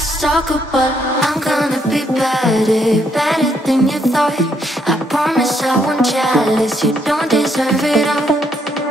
stalker, but I'm gonna be better, better than you thought. I promise I won't jealous. You don't deserve it all.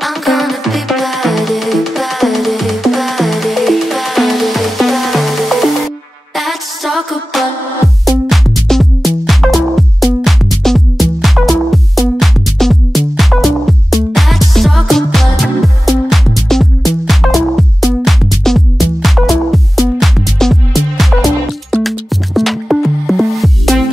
I'm gonna be better, better, better, better, better. Let's talk about.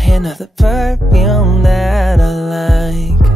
hint of the perfume that I like.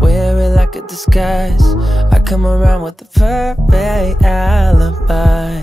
Wear it like a disguise. I come around with the perfect alibi.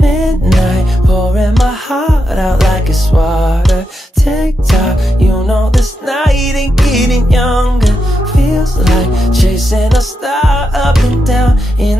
Midnight, pouring my heart out like it's water. Tick tock, you know this night ain't getting younger. Feels like chasing a star up and down in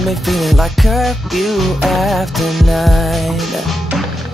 got me feeling like curfew after nine.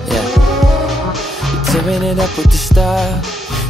Yeah. You're tearing it up with the star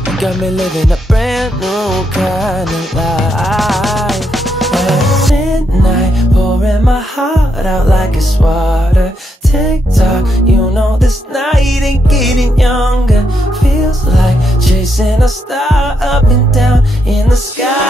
You got me living a brand new kind of life. At midnight, pouring my heart out like it's water. Tick tock, you know this night ain't getting younger. Feels like chasing a star up and down in the sky.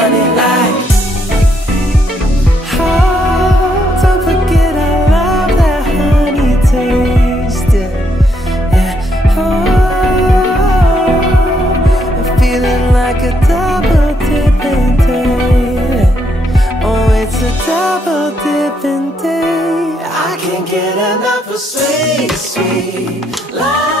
day. I can't get enough of sweet, sweet love.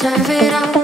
Deserve it all.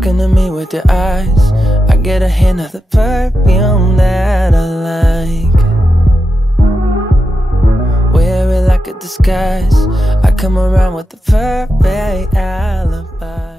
Talking to me with your eyes. I get a hint of the perfume that I like. Wear it like a disguise. I come around with the perfect alibi